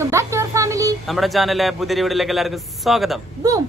Welcome back to our family നമ്മുടെ ചാനലിലെ പുതിയ വീട്ടിലേക്ക് എല്ലാവർക്കും സ്വാഗതം. Boom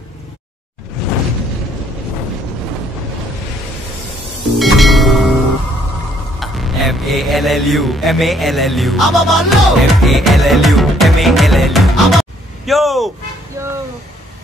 M A L L U M A L L U. M A L L U M A L L U. യോ യോ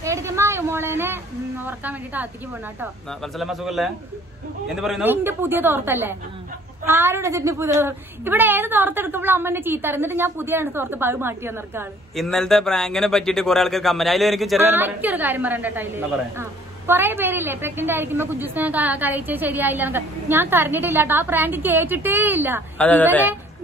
എടുക്കമായ മോളേനെ ഉം, ഉറക്കാൻ വേണ്ടിട്ട് ആത്തിക്ക് പോണ കേട്ടോ. സുഖല്ലേ? എന്ത് പറയുന്നു? നിന്റെ പുതിയ തോർത്തല്ലേ? ആരുടെ ചെറിയ പുതിയ ഇവിടെ ഏത് തോർത്തെടുക്കുമ്പോൾ അമ്മന്റെ ചീത്ത എന്നിട്ട് ഞാൻ പുതിയാണ് തോർത്ത് പകു മാറ്റി വന്നിറക്കാണ് ഇന്നലത്തെ പ്രാങ്കിനെ പറ്റിട്ട് കുറെ ആൾക്കാർ കമ്മൻ അതിൽ എനിക്ക് ചെറിയ കാര്യം പറയണ്ട. കൊറേ പേരില്ലേ പ്രഗ്നന്റ് ആയിരിക്കുമ്പോ കുഞ്ചുസിനെ കരയിച്ചത് ശരിയായില്ല ഞാൻ കരഞ്ഞിട്ടില്ല ആ പ്രാങ്ക് കേട്ടിട്ടേ ഇല്ല.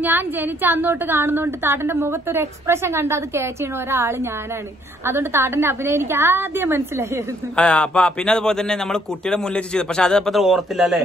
ഞാൻ ജനിച്ച അന്നോട്ട് കാണുന്നോണ്ട് താട്ടന്റെ മുഖത്തൊരു എക്സ്പ്രഷൻ കണ്ട് അത് ക്യാച്ച് ചെയ്യണ ഒരാൾ ഞാനാണ്. അതുകൊണ്ട് താടന്റെ അഭിനയം എനിക്ക് ആദ്യം മനസ്സിലായിരുന്നു. അപ്പൊ പിന്നെ അതുപോലെ തന്നെ നമ്മൾ കുട്ടിയുടെ മുന്നിൽ ചെയ്തു. പക്ഷെ അത് ഓർത്തില്ല അല്ലേ?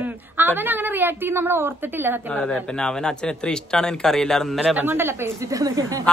അവൻ അങ്ങനെ റിയാക്ട് ചെയ്ത് നമ്മൾ ഓർത്തിട്ടില്ല സത്യം അതെ പിന്നെ അവൻ അച്ഛൻ എത്ര ഇഷ്ടമാണ് എനിക്ക് അറിയില്ലായിരുന്നു ഇന്നലെ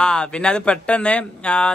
ആ പിന്നെ അത് പെട്ടെന്ന്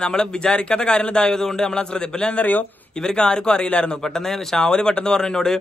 നമ്മൾ വിചാരിക്കാത്ത കാര്യങ്ങൾ ഇതായതുകൊണ്ട് നമ്മൾ ശ്രദ്ധ പിന്നെ എന്തറിയോ ഇവർക്ക് ആർക്കും അറിയില്ലായിരുന്നു. പെട്ടെന്ന് ഷാവൽ പെട്ടെന്ന് പറഞ്ഞു എന്നോട്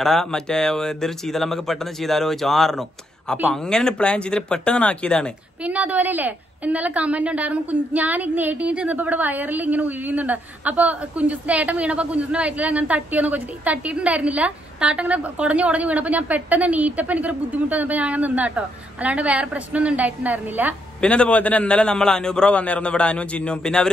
എടാ മറ്റേ ഇതൊരു ചെയ്താൽ നമുക്ക് പെട്ടെന്ന് ചെയ്താലോ ചോദിച്ചു ആറിനു അപ്പൊ അങ്ങനെ പ്ലാൻ ചെയ്തിട്ട് പെട്ടെന്ന് ആക്കിയതാണ് പിന്നെ അതുപോലെ അല്ലേ ഇന്നലെ കമന്റ് ഉണ്ടായിരുന്നു ഞാൻ ഇങ്ങനെ ഏട്ടിട്ട് ഇന്നിപ്പോ ഇവിടെ വയറിൽ ഇങ്ങനെ ഉഴിയുന്നുണ്ട്. അപ്പൊ കുഞ്ചുസിന്റെ ഏട്ടൻ വീണപ്പോ കുഞ്ചുസിന്റെ വയറ്റിൽ അങ്ങനെ തട്ടിയെന്ന് കൊച്ചു തട്ടിയിട്ടുണ്ടായിരുന്നില്ല. താട്ടങ്ങനെ കുടഞ്ഞു കുടഞ്ഞു വീണപ്പോ ഞാൻ പെട്ടെന്ന് നീറ്റപ്പോ എനിക്കൊരു ബുദ്ധിമുട്ട് വന്നപ്പോ ഞാൻ അങ്ങനെ നിന്നാട്ടോ. അല്ലാണ്ട് വേറെ പ്രശ്നമൊന്നും ഉണ്ടായിട്ടുണ്ടായിരുന്നില്ല. പിന്നെ അതുപോലെ തന്നെ ഇന്നലെ നമ്മൾ അനുബ്രോ വന്നിരുന്നു ഇവിടെ അനുവും ചിന്നും പിന്നെ അവർ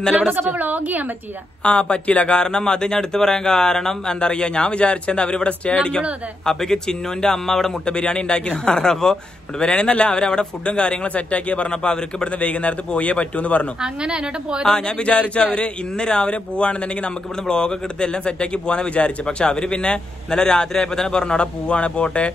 ഇന്നലെ ഇവിടെ ആ പറ്റിയില്ല. കാരണം അത് ഞാൻ എടുത്തു പറയാൻ കാരണം എന്താ പറയാ ഞാൻ വിചാരിച്ചത് അവരിവിടെ സ്റ്റേ അടിക്കും അപ്പൊക്ക് ചിന്നുവിന്റെ അമ്മ അവിടെ മുട്ട ബിരിയാണി ഉണ്ടാക്കി എന്ന് പറഞ്ഞപ്പോ മുട്ട ബിരിയാണി എന്നല്ല അവരവിടെ ഫുഡും കാര്യങ്ങളും സെറ്റ് ആക്കി പറഞ്ഞപ്പോ അവർക്ക് ഇവിടുന്ന് വൈകുന്നേരത്ത് പോയേ പറ്റൂന്ന് പറഞ്ഞു. അങ്ങനെ എന്നോട്ട് പോയത് ആ ഞാൻ വിചാരിച്ചു അവർ ഇന്ന് രാവിലെ പോവാണെന്നുണ്ടെങ്കിൽ നമുക്ക് ഇവിടുന്ന് ബ്ലോഗ് ഒക്കെ എടുത്ത് എല്ലാം സെറ്റ് ആക്കി പോവാന്ന് വിചാരിച്ചു. പക്ഷെ അവർ പിന്നെ ഇന്നലെ രാത്രി ആയപ്പോ തന്നെ പറഞ്ഞു അവിടെ പോവാണ് പോട്ടെ.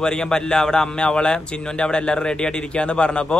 പോരിക്കാൻ പറ്റില്ല. അവിടെ അമ്മ അവളെ ചിന്നുന്റെ അവിടെ എല്ലാവരും റെഡി ആയിട്ട് ഇരിക്കാന്ന് പറഞ്ഞപ്പോ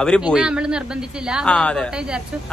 അവർ പോയി. ആ, അതെ.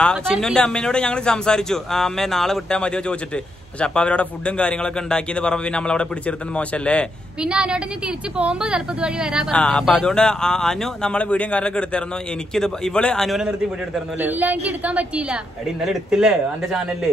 ആ ചിന്നുന്റെ അമ്മേനോട് ഞങ്ങൾ സംസാരിച്ചു. ആ അമ്മയെ നാളെ വിട്ടാൽ മതിയോ ചോദിച്ചിട്ട്. പക്ഷെ അപ്പൊ അവരവിടെ ഫുഡും കാര്യങ്ങളൊക്കെ ഉണ്ടാക്കിയെന്ന് പറഞ്ഞു പിന്നെ നമ്മളവിടെ പിടിച്ചെടുത്തത് മോശല്ലേ? പിന്നെ അനോട് നീ തിരിച്ചു പോകുമ്പോ ചിലപ്പോ ഇതുവഴി ആ അപ്പൊ അതുകൊണ്ട് അനു നമ്മളെ വീഡിയോ കാര്യങ്ങളൊക്കെ എടുത്തായിരുന്നു എനിക്കിത് ഇവൾ അനുവിനെ നിർത്തി വീഡിയോ എടുത്തായിരുന്നു അല്ലേ? എനിക്ക് എടുക്കാൻ പറ്റിയില്ല. എടി ഇന്നലെ എടുത്തില്ലേ? അന്റെ ചാനലിൽ.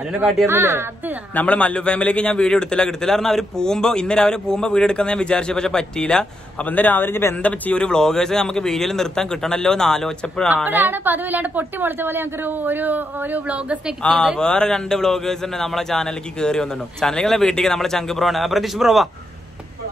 അനുവിനെ കാട്ടിയായിരുന്നില്ലേ? അത് നമ്മൾ മല്ലു ഫാമിലിക്ക് ഞാൻ വീഡിയോ എടുത്തില്ല എടുത്തില്ല. കാരണം അവർ പോകുമ്പോ ഇന്ന് രാവിലെ പോകുമ്പോ വീഡിയോ എടുക്കാൻ ഞാൻ വിചാരിച്ചു പക്ഷെ പറ്റിയില്ല. അപ്പൊ ഇന്ന് രാവിലെ ഇപ്പൊ എന്താ ചെയ്യും ഒരു വ്ളോഗേഴ്സ് നമുക്ക് വീഡിയോയിൽ നിർത്താൻ കിട്ടണല്ലോ എന്ന് ആലോചിച്ചപ്പോഴാണ്. പതിവില്ലാണ്ട് പൊട്ടി മുളച്ച പോലെ ഞങ്ങൾക്ക് ഒരു ഒരു വ്ളോഗേഴ്സിനെ ആ വേറെ രണ്ട് വ്ളോഗേഴ്സ് ഉണ്ട് നമ്മളെ ചാനലിലേക്ക് കയറി വന്നിട്ടു ചാനലിലെ വീട്ടിലേക്ക്. നമ്മളെ ചങ്ക് പ്രോ ആണ്. പ്രതീഷ് ബ്രോ വാ.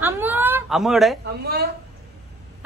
അമ്മു? അമ്മ ഇവിടെ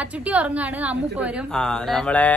അച്ചുട്ടി ഉറങ്ങാണ്. അമ്മ പോരും. ആ നമ്മളെ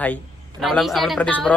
ഹായ് നമ്മളെ ബ്രോ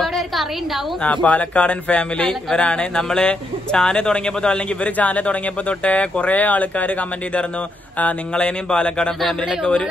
ആ പാലക്കാടൻ ഫാമിലി ഇവരാണ്. നമ്മൾ ചാനൽ തുടങ്ങിയപ്പോ അല്ലെങ്കിൽ ഇവർ ചാനൽ തുടങ്ങിയപ്പോ തൊട്ടേ കുറെ ആൾക്കാർ കമന്റ് ചെയ്തായിരുന്നു നിങ്ങളേനെയും പാലക്കാടൻ ഫാമിലിയിലൊക്കെ ഒരു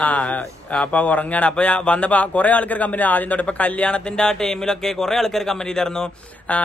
ആ. അപ്പൊ ഉറങ്ങാണ്. അപ്പൊ വന്നപ്പോ കുറെ ആൾക്കാർ കമന്റ് ആദ്യം തൊട്ട് ഇപ്പൊ കല്യാണത്തിന്റെ ആ ടൈമിലൊക്കെ കുറെ ആൾക്കാർ കമന്റ് ചെയ്തായിരുന്നു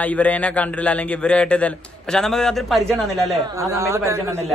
ഇവരേനെ കണ്ടിട്ടില്ല. അല്ലെങ്കിൽ ഇവരായിട്ട് പക്ഷെ നമുക്ക് അതിൽ പരിചയം തന്നില്ല അല്ലെ? ആ സമയത്ത് പരിചയം തന്നില്ല.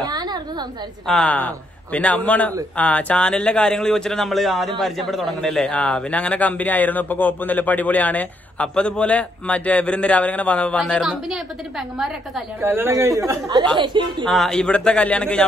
ആ. പിന്നെ അമ്മണ് ആ ചാനലിലെ കാര്യങ്ങൾ ചോദിച്ചിട്ട് നമ്മൾ ആദ്യം പരിചയപ്പെട്ട് തുടങ്ങണല്ലേ ആ പിന്നെ അങ്ങനെ കമ്പനി ആയിരുന്നു ഇപ്പൊ കുഴപ്പമൊന്നുമില്ല ഇപ്പൊ അടിപൊളിയാണ്. അപ്പൊ അതുപോലെ മറ്റേ ഇവരിന്ന് രാവിലെ ഇങ്ങനെ വന്നായിരുന്നു. ആ ഇവിടത്തെ കല്യാണം കഴിഞ്ഞ?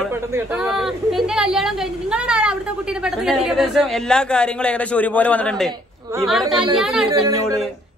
ഏകദേശം എല്ലാ കാര്യങ്ങളും ഏകദേശം ഒരുപോലെ വന്നിട്ടുണ്ട്. ഇവിടെ ആ, കല്യാണം കുഞ്ഞോൾ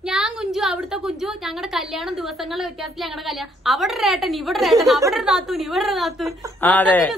ഞാൻ കുഞ്ചു അവിടുത്തെ കുഞ്ചു ഞങ്ങളുടെ കല്യാണം ദിവസങ്ങളുടെ വ്യത്യാസത്തിൽ ഞങ്ങളുടെ കല്യാണം. അവിടെ ഒരു ഏട്ടൻ ഇവിടെ ഏട്ടൻ അവിടെ നാത്തൂൻ ഇവിടെ നാത്തൂൻ.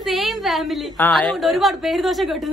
സെയിം ഫാമിലി അതുകൊണ്ട് ഒരുപാട് പേര് ദോഷം കേട്ടു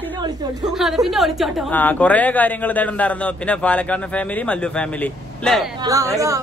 പിന്നെ ഒളിച്ചോട്ടോ. അതെ പിന്നെ ഒളിച്ചോട്ടോ. ആ കൊറേ കാര്യങ്ങൾ ഇതായിട്ടുണ്ടായിരുന്നു പിന്നെ പാലക്കാട് ഫാമിലി മല്ലു ഫാമിലി അല്ലേ?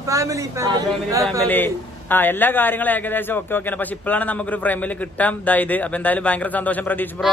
ഫാമിലി ഫാമിലി ഫാമിലി ആ എല്ലാ കാര്യങ്ങളും ഏകദേശം ഓക്കെ ഓക്കെയാണ് പക്ഷെ ഇപ്പോഴാണ് നമുക്കൊരു ഫ്രെയിമിൽ കിട്ടാൻ ഇതായത് അപ്പൊ എന്തായാലും ഭയങ്കര സന്തോഷം പ്രതീക്ഷ ബ്രോ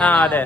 ആ അതെ.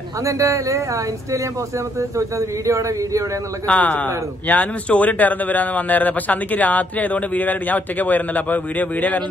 ഞാനും സ്റ്റോറി ഇട്ടായിരുന്നു വരാന്ന് വന്നായിരുന്നു. പക്ഷെ അന്നിക്ക് രാത്രി ആയതുകൊണ്ട് വീഡിയോ കാര്യം ഞാൻ ഒറ്റയ്ക്ക് പോയിരുന്നില്ല. അപ്പൊ വീഡിയോ വീഡിയോ കാരണം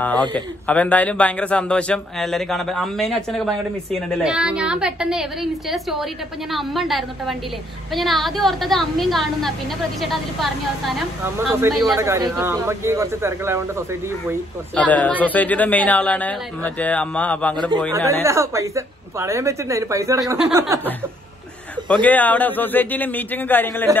ഓക്കെ. അപ്പൊ എന്തായാലും ഭയങ്കര സന്തോഷം എല്ലാരും കാണാൻ പറ്റും. അമ്മേനും അച്ഛനൊക്കെ ഭയങ്കര മിസ് ചെയ്യുന്നുണ്ട് അല്ലേ? ഞാൻ പെട്ടെന്ന് ഇവർ ഇൻസ്റ്റയിലെ സ്റ്റോറി ഇട്ടപ്പോ ഞാൻ അമ്മ ഉണ്ടായിരുന്നു കേട്ടോ വണ്ടിയിൽ. അപ്പൊ ഞാൻ ആദ്യം ഓർത്തത് അമ്മയും കാണുന്ന. പിന്നെ പ്രതീക്ഷേട്ട അതിൽ പറഞ്ഞു അവസാനം അമ്മ സൊസൈറ്റി പോകേണ്ട കാര്യം. ആ അമ്മയ്ക്ക് കുറച്ച് തിരക്കുള്ളതുകൊണ്ട് സൊസൈറ്റിക്ക് പോയി. കുറച്ച് അതെ സൊസൈറ്റിയുടെ മെയിൻ ആളാണ് മറ്റേ അമ്മ അപ്പൊ അങ്ങോട്ട് പോയിട്ടാണ് പൈസ പണയം വെച്ചിട്ടുണ്ട് അതിന് പൈസ അടക്കണം. ഓക്കെ അവിടെ സൊസൈറ്റിയിൽ മീറ്റിംഗും കാര്യങ്ങളും ഉണ്ട്.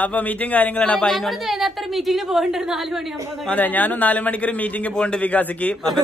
അപ്പൊ മീറ്റിംഗ് കാര്യങ്ങളാണ്. അപ്പൊ അതിനോട് മീറ്റിംഗിന് പോകേണ്ട ഒരു നാല് മണിയാകുമ്പോ അതെ ഞാനും നാലു മണിക്കൊരു മീറ്റിംഗ് പോകണ്ട് വികാസിക്ക്. അപ്പൊ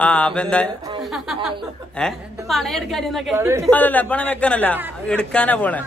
ആ അപ്പൊ എന്താ? ഏ? അതല്ല പണം വെക്കാനല്ല. എടുക്കാനാ പോണേ.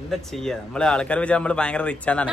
എന്താ ചെയ്യാ? നമ്മൾ ആൾക്കാർ വെച്ചാൽ നമ്മൾ ഭയങ്കര റിച്ചാന്നാണ്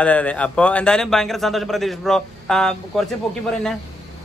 അതെ അതെ. അപ്പൊ എന്തായാലും ഭയങ്കര സന്തോഷം പ്രതീക്ഷ ബ്രോ കുറച്ച് പൊക്കി പറയുന്നേ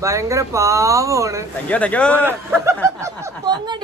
ഭയങ്കര പാവമാണ്.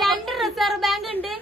രണ്ട് റിസർവ് ബാങ്ക് ഉണ്ട്.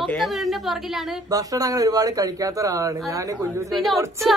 ഒക്കെ വീടിന്റെ പുറകിലാണ്. ഭക്ഷണം അങ്ങനെ ഒരുപാട് കഴിക്കാത്ത ഒരാളാണ്. ഞാൻ പിന്നെ ഒട്ടും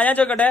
ഞാൻ ചോദിക്കട്ടെ.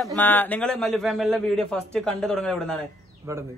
നിങ്ങൾ മല്ലു ഫാമിലിയുടെ വീഡിയോ ഫസ്റ്റ് കണ്ടു തുടങ്ങുന്നത് എവിടെ നിന്നാണ് ഇവിടെ നിന്ന്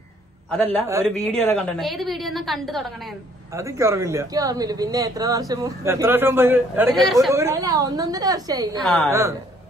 അതല്ല ഒരു വീഡിയോ ഏതാ കണ്ടേ ഏത് വീഡിയോ ഒന്നും കണ്ടു തുടങ്ങണേ ഓർമ്മയില്ല. ഓർമ്മയില്ല. പിന്നെ എത്ര വർഷം എത്ര വർഷം മുമ്പ്? ഇടയ്ക്ക് ഒരു- ഒരു അല്ല ഒന്നൊന്നര വർഷമായി. ആ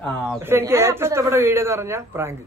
ആ. ഓക്കെ. പക്ഷെ എനിക്ക് ഏറ്റവും ഇഷ്ടപ്പെട്ട വീഡിയോ എന്ന് പറഞ്ഞാൽ പ്രാങ്ക്.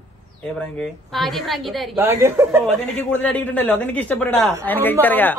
അതെനിക്ക് കൂടുതൽ അടിയിട്ടുണ്ടല്ലോ അതെനിക്ക് ഇഷ്ടപ്പെടാ. എനിക്ക് എനിക്കറിയാം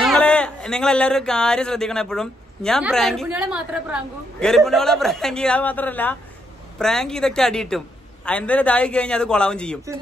നിങ്ങളെ നിങ്ങളെല്ലാവരും കാര്യം ശ്രദ്ധിക്കണം എപ്പോഴും. ഞാൻ പ്രാങ്ക് ഗരിപ്പുണ്ണികളെ മാത്രമേ പ്രാങ്കൂ. ഗർഭിണികളെ പ്രാങ്ക് ചെയ്താൽ മാത്രല്ല പ്രാങ്ക് ഇതൊക്കെ അടിയിട്ടും. എന്തെങ്കിലും ഇതായി കഴിഞ്ഞാൽ അത് കൊളാവും ചെയ്യും. അത്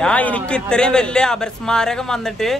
ഞാൻ എനിക്ക് ഇത്രയും വലിയ അപസ്മാരകം വന്നിട്ട്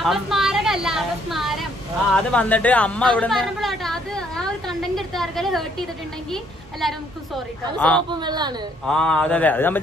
അപസ്മാരകല്ല അപസ്മാരം. ആ, അത് വന്നിട്ട് അമ്മ ഇവിടെ നിന്ന് പറഞ്ഞപ്പോഴാട്ടോ അത് ആ ഒരു കണ്ടന്റ് എടുത്ത ആർക്കെങ്കിലും ഹേർട്ട് ചെയ്തിട്ടുണ്ടെങ്കിൽ എല്ലാരും നമുക്ക് സോറി സോപ്പും വെള്ളാണ്. ആ അതെ അതെ. അത് നമ്മൾ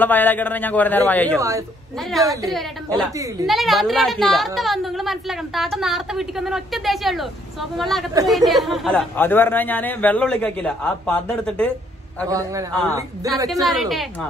അത് വയലാക്കിയിട്ട് ഞാൻ കുറെ നേരം വായിക്കാം. ഇന്നലെ രാത്രി ഇന്നലെ രാത്രി വരെ നേരത്തെ വന്നു നിങ്ങൾ മനസ്സിലാക്കണം. താത്ത നേരത്തെ വീട്ടിൽ വന്നതിന് ഒറ്റ ഉദ്ദേശമേ ഉള്ളൂ. സോപ്പ് വെള്ളം അകത്ത് അല്ല അത് പറഞ്ഞാൽ ഞാൻ വെള്ളം ഉള്ളിക്കാക്കില്ല ആ പദം എടുത്തിട്ട്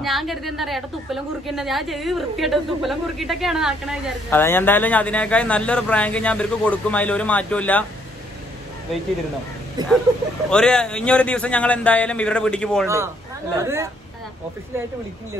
ഞാൻ കരുതി എന്താ പറയാ തുപ്പലം കുറുക്കിണ്ട ഞാൻ ചെയ്ത് വൃത്തിയായിട്ട് തുപ്പലം കുറുക്കിട്ടൊക്കെയാണ് നടക്കണത് വിചാരിച്ചത്. അതെ എന്തായാലും അതിനേക്കാൾ നല്ലൊരു പ്രാങ്ക് ഞാൻ ഇവർക്ക് കൊടുക്കും. അതിലൊരു ഒരു മാറ്റവും ഇല്ല. വെയിറ്റ് ചെയ്തിരുന്നു? ഒരു ഇനി ഒരു ദിവസം ഞങ്ങൾ എന്തായാലും ഇവരുടെ വീട്ടിക്ക് പോകുന്നുണ്ട് ഒഫീഷ്യലായിട്ട് വിളിക്കില്ല.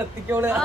എത്തിക്കോൾ. ആ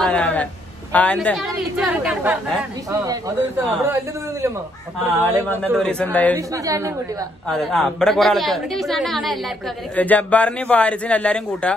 ആൾ വന്നിട്ട് ഒരു ദിവസം അതെ ഇവിടെ കൊറേ ആൾക്കാർ ജബ്ബാറിനെയും ഫാരിസിനും എല്ലാരും കൂട്ടാ.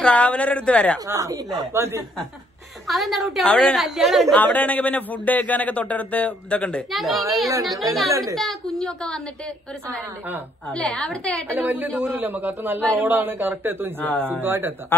ട്രാവലർ എടുത്ത് വരാം. അവിടെ അവിടെ കല്യാണം അവിടെ ആണെങ്കിൽ പിന്നെ ഫുഡ് കഴിക്കാനൊക്കെ തൊട്ടടുത്ത് ഇതൊക്കെ ഉണ്ട്. അവിടുത്തെ കുഞ്ഞൊക്കെ വന്നിട്ട് ഒരു സമയമുണ്ട് അല്ലേ? അവിടുത്തെ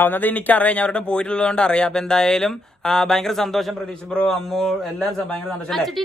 ഒന്നത് എനിക്കറിയാം. ഞാൻ അവരുടെ പോയിട്ടുള്ളതുകൊണ്ട് അറിയാം. അപ്പൊ എന്തായാലും ഭയങ്കര സന്തോഷം പ്രതീക്ഷ ബ്രോ അമ്മു എല്ലാവരും ഭയങ്കര സന്തോഷം അച്ചുട്ടി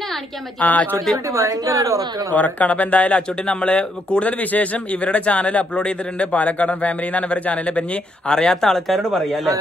ഉറക്കണം. അപ്പൊ എന്തായാലും അച്ചുട്ടി നമ്മൾ കൂടുതൽ വിശേഷം ഇവരുടെ ചാനൽ അപ്ലോഡ് ചെയ്തിട്ടുണ്ട്. പാലക്കാടൻ ഫാമിലി എന്നാണ് ഇവരുടെ ചാനലിൽ പിന്നെ അറിയാത്ത ആൾക്കാരോട് പറയാ അല്ലേ?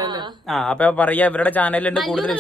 ആ അപ്പൊ പറയാ ഇവരുടെ ചാനലുണ്ട് കൂടുതൽ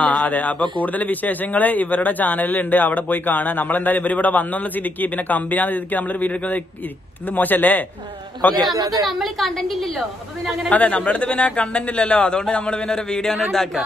ആ അതെ. അപ്പൊ കൂടുതൽ വിശേഷങ്ങൾ ഇവരുടെ ചാനലിൽ ഉണ്ട് അവിടെ പോയി കാണാൻ നമ്മളെന്തായാലും ഇവർ ഇവരിവിടെ വന്നുള്ള സ്ഥിതിക്ക് പിന്നെ കമ്പനിയാന്ന സ്ഥിതിക്ക് നമ്മളൊരു വീഡിയോ എടുക്കുന്നത് ഇത് മോശല്ലേ? ഓക്കെ നമ്മൾ കണ്ടന്റ് ഇല്ലല്ലോ. അപ്പൊ പിന്നെ അങ്ങനെ അതെ നമ്മുടെ അടുത്ത് പിന്നെ കണ്ടന്റ് ഇല്ലല്ലോ. അതുകൊണ്ട് നമ്മൾ പിന്നെ ഒരു വീഡിയോ ആണ് ഇതാക്കുക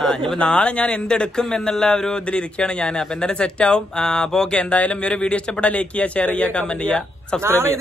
ആ നാളെ ഞാൻ എന്തെടുക്കും എന്നുള്ള ഒരു ഇതിൽ ഇരിക്കുകയാണ് ഞാൻ അപ്പൊ എന്തായാലും സെറ്റ് ആവും. അപ്പൊ ഓക്കെ എന്തായാലും ഈ ഒരു വീഡിയോ ഇഷ്ടപ്പെട്ടാൽ ലൈക്ക് ചെയ്യുക ഷെയർ ചെയ്യുക കമന്റ് ചെയ്യുക സബ്സ്ക്രൈബ് ചെയ്യുക.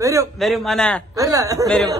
വരും വരും അനെ. വരും.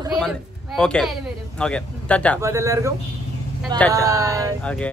ഓക്കെ. വരും. ഓക്കെ. ടാറ്റ. അപ്പൊ അതെല്ലാവർക്കും ടാറ്റ. ഓക്കെ.